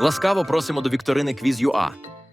Ласкаво просимо до вікторини Quiz.ua.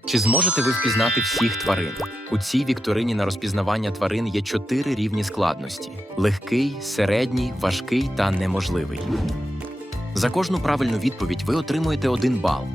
Чи зможете ви впізнати всіх тварин? У цій вікторині на розпізнавання тварин є чотири рівні складності: легкий, середній, важкий та неможливий. За кожну правильну відповідь ви отримуєте один бал.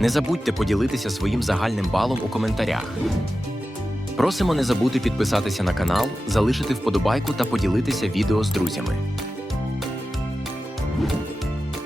Не забудьте поділитися своїм загальним балом у коментарях. Просимо не забути підписатися на канал, залишити вподобайку та поділитися відео з друзями.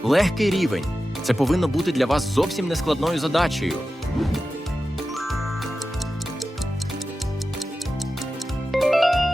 Легкий рівень. Це повинно бути для вас зовсім нескладною задачею.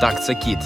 Так, це кіт.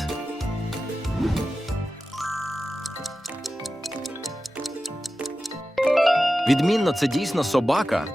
Відмінно, це дійсно собака.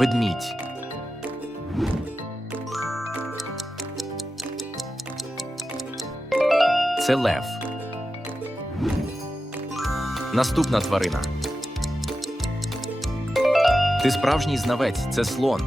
Ведмідь. Це лев. Наступна тварина. Ти справжній знавець, це слон.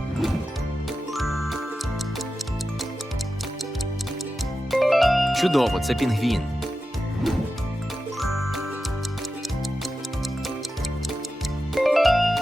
Чудово, це пінгвін.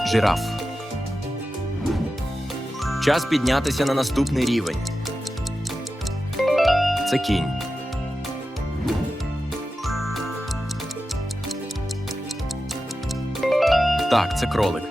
Жираф. Час піднятися на наступний рівень. Це кінь. Так, це кролик.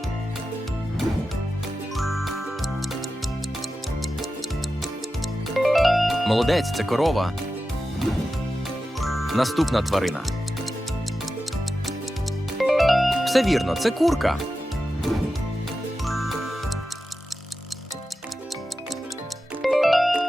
Молодець, це корова. Наступна тварина. Все вірно, це курка.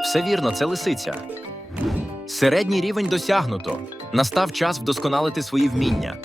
Все вірно, це лисиця. Середній рівень досягнуто. Настав час вдосконалити свої вміння.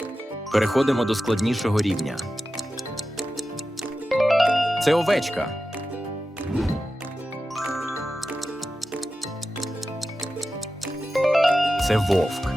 Переходимо до складнішого рівня. Це овечка. Це вовк.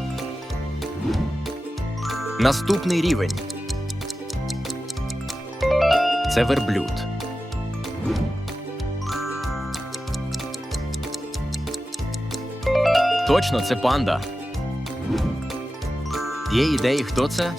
Наступний рівень. Це верблюд. Точно, це панда. Є ідеї, хто це?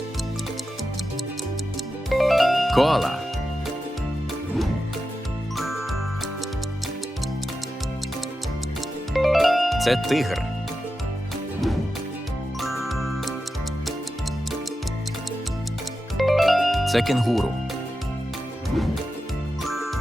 Коала. Це тигр. Це кенгуру.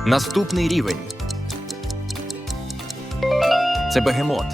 Наступний рівень. Це бегемот.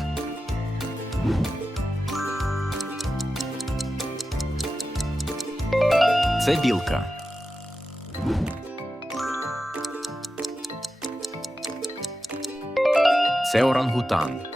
Це білка. Це орангутан.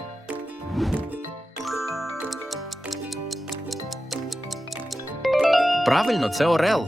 Правильно, це орел.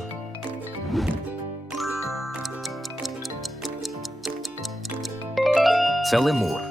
Це лемур.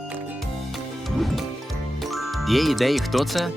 Є ідеї, хто це?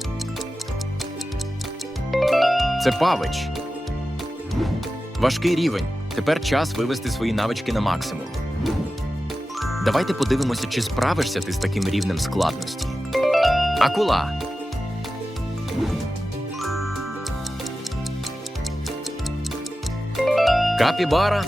Це павич. Важкий рівень. Тепер час вивести свої навички на максимум. Давайте подивимося, чи справишся ти з таким рівнем складності. Акула. Капібара.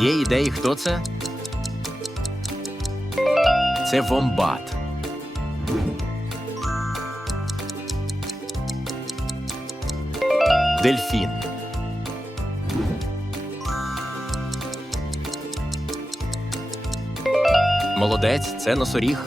Є ідеї, хто це? Це вомбат. Дельфін. Молодець, це носоріг.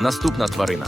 Наступна тварина.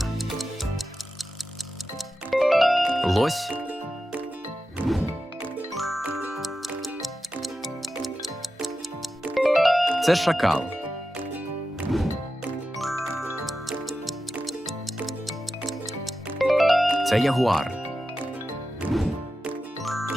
Лось. Це шакал. Це ягуар.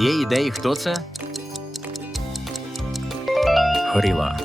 Є ідеї, хто це? Горіла.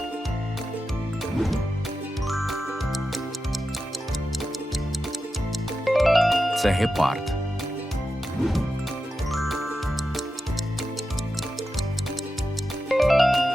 Це гепард.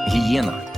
Гієна.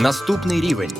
Наступний рівень.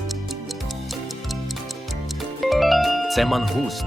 Це мангуст.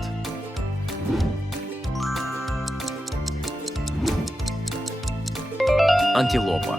Антилопа.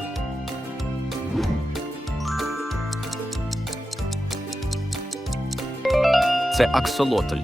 Це аксолотль.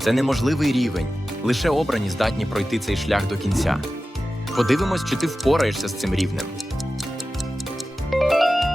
Це неможливий рівень. Лише обрані здатні пройти цей шлях до кінця. Подивимось, чи ти впораєшся з цим рівнем.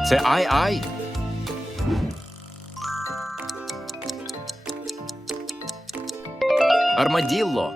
Це ай-ай. Армаділло.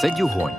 Це дюгонь.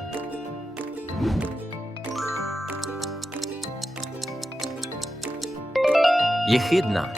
Єхидна.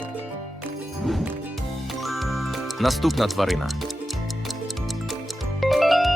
Наступна тварина.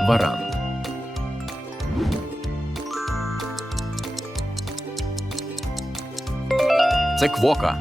Варан. Це квока.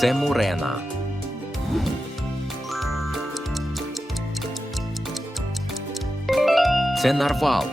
Це мурена. Це нарвал.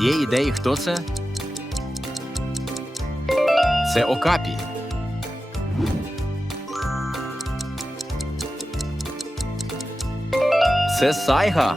Є ідеї, хто це? Це окапі. Це сайга.